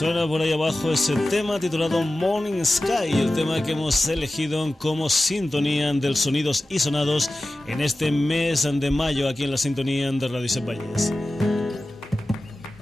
Suena por ahí abajo ese tema titulado Morning Sky, el tema que hemos elegido como sintonía del sonidos y sonados en este mes de mayo aquí en la sintonía de Radio Valles.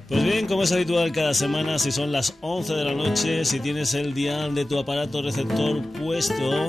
Pues bien, como es habitual cada semana, si son las 11 de la noche, si tienes el dial de tu aparato receptor puesto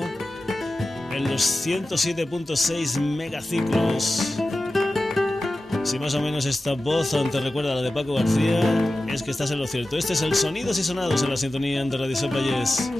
en los 107.6 megaciclos, si más o menos esta voz te recuerda a la de Paco García, es que estás en lo cierto. Este es el Sonidos y Sonados en la sintonía de Radio Valles.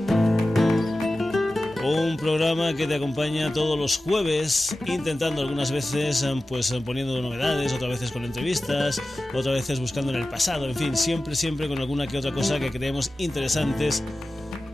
Un programa que te acompaña todos los jueves, intentando algunas veces, pues poniendo novedades, otras veces con entrevistas, otras veces buscando en el pasado, en fin, siempre, siempre con alguna que otra cosa que creemos interesantes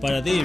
para ti,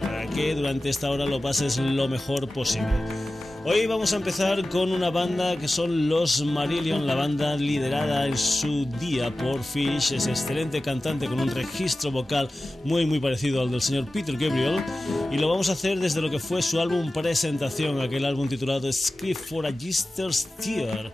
para que durante esta hora lo pases lo mejor posible. Hoy vamos a empezar con una banda que son los Marillion, la banda liderada en su día por Fish, es excelente cantante con un registro vocal muy muy parecido al del señor Peter Gabriel y lo vamos a hacer desde lo que fue su álbum presentación, aquel álbum titulado Script for a Gister's Tear,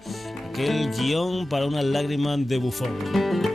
aquel guion para una lágrima de bufón.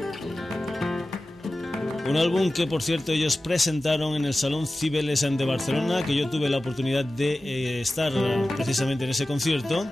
Un álbum que, por cierto, ellos presentaron en el Salón Cibeles de Barcelona, que yo tuve la oportunidad de eh, estar precisamente en ese concierto,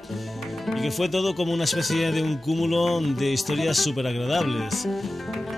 y que fue todo como una especie de un cúmulo de historias súper agradables.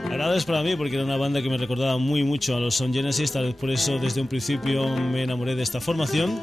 Agradables para mí porque era una banda que me recordaba muy mucho a los Son Genesis, tal vez por eso desde un principio me enamoré de esta formación.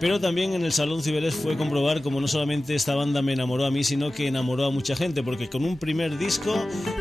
Pero también en el Salón Cibeles fue comprobar como no solamente esta banda me enamoró a mí, sino que enamoró a mucha gente, porque con un primer disco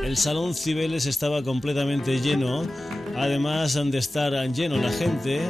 el Salón Cibeles estaba completamente lleno, además de estar lleno la gente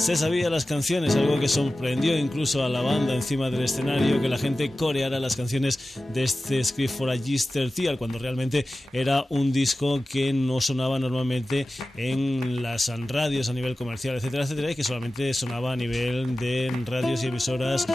se sabía las canciones, algo que sorprendió incluso a la banda encima del escenario, que la gente coreara las canciones de este Script for a Gister cuando realmente era un disco que no sonaba normalmente en las radios a nivel comercial, etcétera, etcétera, y que solamente sonaba a nivel de radios y emisoras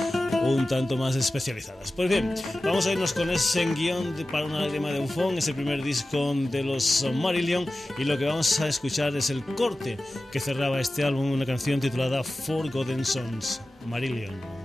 un tanto más especializadas. Pues bien, vamos a irnos con ese guion para una lágrima de bufón, ese primer disco de los Marillion, y lo que vamos a escuchar es el corte que cerraba este álbum, una canción titulada titulada Forgotten Sons, Marillion.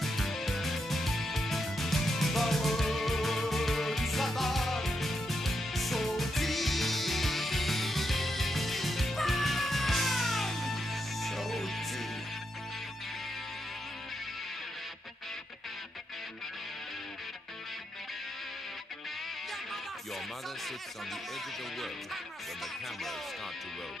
Sits on the edge of the world when the cameras start to roll.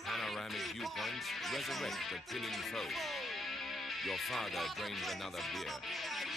Panoramic viewpoints resurrect the killing foe. Your father drains another beer.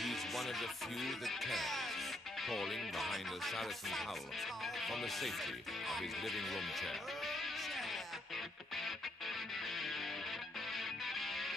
He's one of the few that cares. calling behind a Saracen hull from the safety of his living room chair.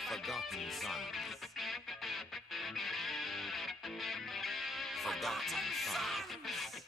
Forgotten sons. Forgotten sons.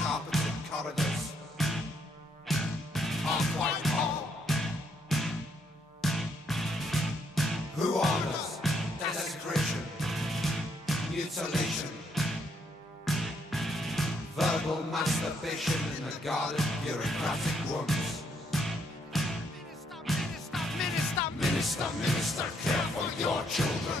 Minister, minister, care for your children.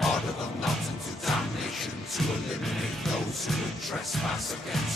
Order them not into damnation to eliminate those who would trespass against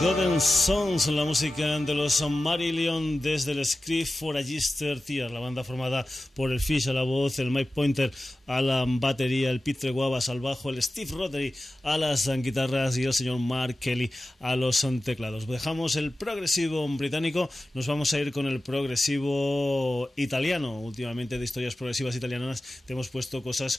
Golden Sons, la música de los Marillion desde el Script for a Gister Tier, la banda formada por el Fish a la voz, el Mike Pointer a la batería, el Peter Guavas al bajo, el Steve Rotary a las guitarras y el señor Mark Kelly a los teclados. Dejamos el progresivo británico, nos vamos a ir con el progresivo italiano. Últimamente de historias progresivas italianas te hemos puesto cosas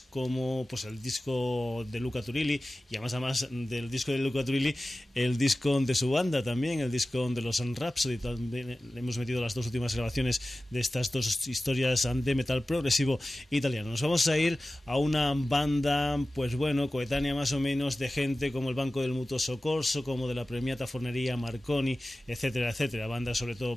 como pues el disco de Luca Turilli y además además del disco de Luca Turilli, el disco de su banda también, el disco de los Rhapsody. También hemos metido las dos últimas grabaciones de estas dos historias de metal progresivo italiano. Nos vamos a ir a una banda, pues bueno, coetánea más o menos de gente como el Banco del Mutuo Socorso, como de la Premiata Fornería Marconi, etcétera, etcétera. Banda sobre todo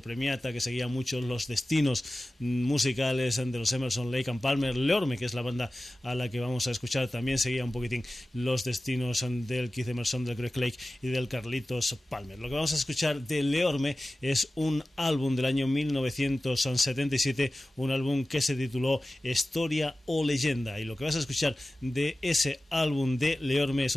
Premiata que seguía mucho los destinos musicales de los Emerson, Lake and Palmer, Leorme, que es la banda a la que vamos a escuchar, también seguía un poquitín los destinos del Keith Emerson, del Greg Lake y del Carlitos Palmer. Lo que vamos a escuchar de Leorme es un álbum del año 1977, un álbum que se tituló Historia o Leyenda. Y lo que vas a escuchar de ese álbum de Leorme es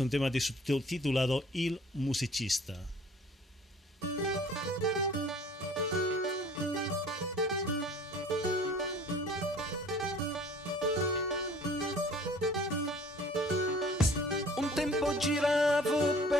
un tema titulado Il Musicista.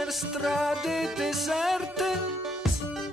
Per strade deserte,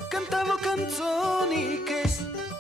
cantavo canzoni che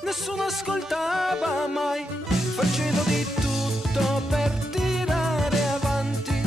nessuno ascoltava mai, facevo di tutto per tirare avanti,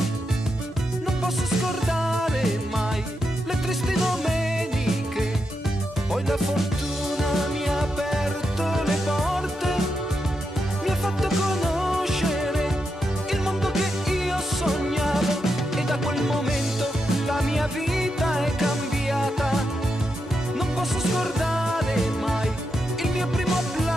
non posso scordare mai le tristi domeniche, poi la fortuna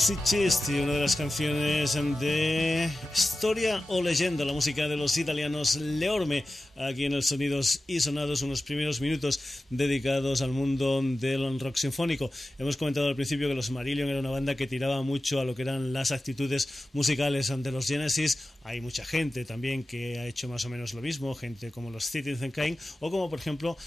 El musicisti, una de las canciones de Historia o Leyenda, la música de los italianos Leorme, aquí en el Sonidos y Sonados, unos primeros minutos dedicados al mundo del rock sinfónico. Hemos comentado al principio que los Marillion era una banda que tiraba mucho a lo que eran las actitudes musicales ante los Genesis. Hay mucha gente también que ha hecho más o menos lo mismo, gente como los Citizen Kane o como por ejemplo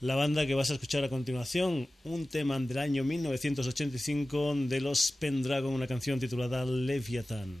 la banda que vas a escuchar a continuación, un tema del año 1985 de los Pen Dragon, una canción titulada Leviathan.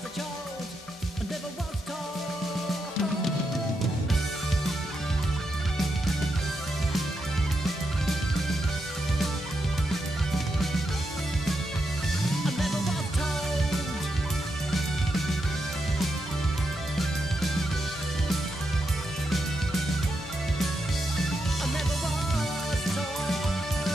But you're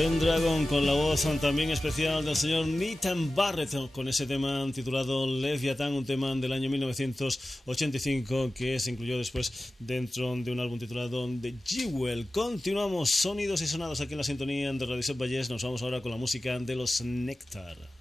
Pendragon con la voz también especial del señor Nathan Barrett con ese tema titulado Leviathan, un tema del año 1985 que se incluyó después dentro de un álbum titulado The Jewel. Continuamos sonidos y sonados aquí en la sintonía de Radio Set Valles. Nos vamos ahora con la música de los Nectar.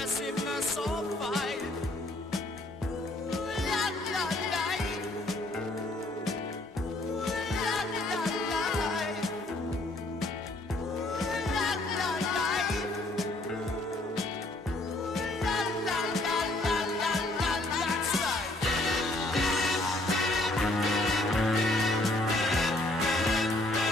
oppressiveness of fight.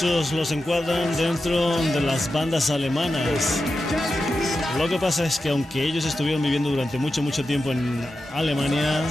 Muchos los encuadran dentro de las bandas alemanas. Lo que pasa es que aunque ellos estuvieron viviendo durante mucho, mucho tiempo en Alemania,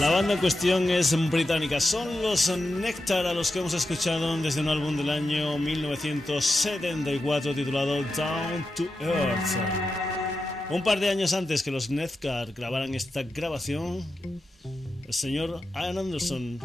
la banda en cuestión es británica. Son los Nectar a los que hemos escuchado desde un álbum del año 1974 titulado Down to Earth. Un par de años antes que los Nectar grabaran esta grabación, el señor Ian Anderson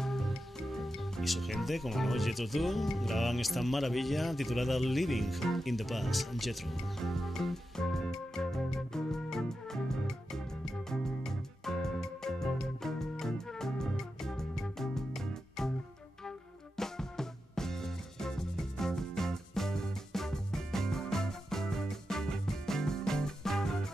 y su gente, como no, Jethro Tull, grababan esta maravilla titulada Living in the Past, Jethro.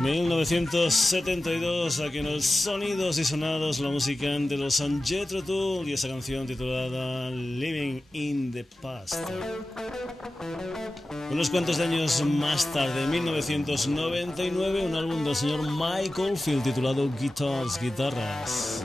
1972, aquí en los sonidos y sonados, la música de los San Jethro Tull y esa canción titulada Living in the Past. Unos cuantos años más tarde, en 1999, un álbum del señor Michael Field titulado Guitars, Guitarras.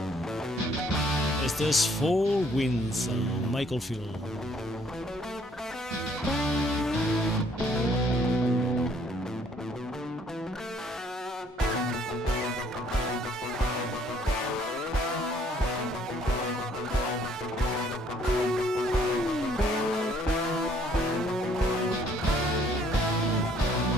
Esto es Four Winds, Michael Field.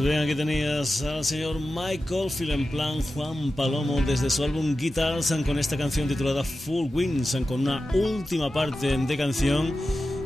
Pues bien, aquí tenías al señor Michael Phil en plan Juan Palomo desde su álbum Guitars con esta canción titulada Full Wings con una última parte de canción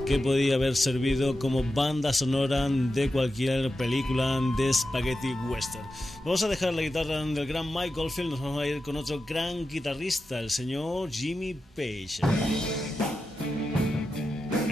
que podía haber servido como banda sonora de cualquier película de spaghetti western. Vamos a dejar la guitarra del gran Michael Phil, nos vamos a ir con otro gran guitarrista, el señor Jimmy Page.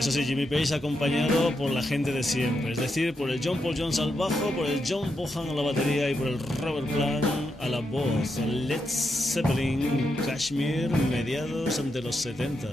Eso sí, Jimmy Page acompañado por la gente de siempre, es decir, por el John Paul Jones al bajo, por el John Bohan a la batería y por el Robert Plant a la voz. Led Zeppelin, Kashmir, mediados de los 70.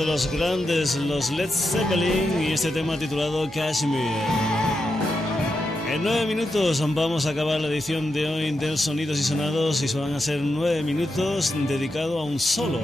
De los grandes, los Led Zeppelin, y este tema titulado Kashmir. En nueve minutos vamos a acabar la edición de hoy del Sonidos y Sonados y van a ser nueve minutos dedicado a un solo.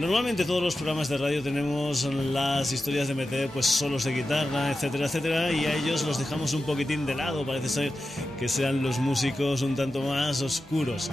Normalmente todos los programas de radio tenemos las historias de meter pues solos de guitarra, etcétera, etcétera, y a ellos los dejamos un poquitín de lado, parece ser que sean los músicos un tanto más oscuros.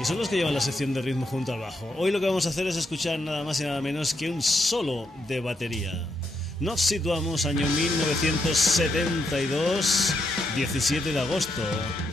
Y son los que llevan la sección de ritmo junto al bajo. Hoy lo que vamos a hacer es escuchar nada más y nada menos que un solo de batería. Nos situamos año 1972, 17 de agosto,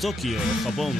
Tokio, Japón.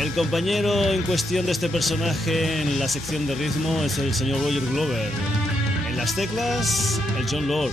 El compañero en cuestión de este personaje en la sección de ritmo es el señor Roger Glover. En las teclas, el John Lord.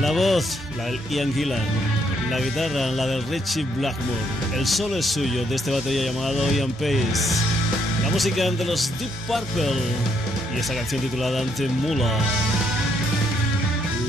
La voz, la del Ian Gillan. La guitarra, la del Richie Blackmore. El solo es suyo de este batería llamado Ian Pace. La música de los Deep Purple. Y esta canción titulada Ante Mula.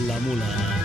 La Mula.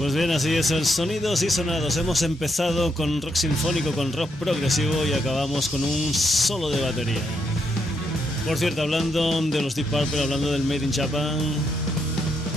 Pues bien, así es el Sonidos y Sonados. Hemos empezado con rock sinfónico, con rock progresivo y acabamos con un solo de batería. Por cierto, hablando de los Deep Purple, hablando del Made in Japan,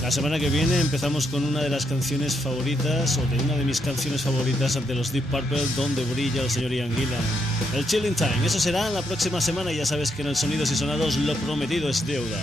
la semana que viene empezamos con una de las canciones favoritas, o de una de mis canciones favoritas ante los Deep Purple, donde brilla el señor Ian Gillan. El Chilling Time, eso será la próxima semana y ya sabes que en el Sonidos y Sonados lo prometido es deuda.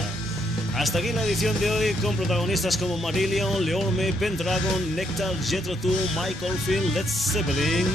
Hasta aquí la edición de hoy con protagonistas como Marillion, Leorme, Pendragon, Nectar, Jethro Tull, Michael Finn, Led Zeppelin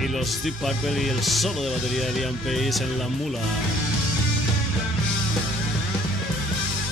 y los Deep Purple y el solo de batería de Liam Pace en la mula.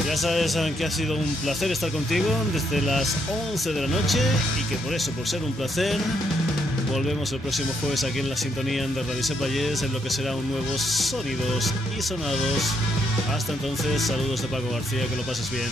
Ya sabes saben que ha sido un placer estar contigo desde las 11 de la noche y que por eso, por ser un placer, volvemos el próximo jueves aquí en la sintonía de Radio Sepayés en lo que será un nuevo Sonidos y Sonados. Hasta entonces, saludos de Paco García, que lo pases bien.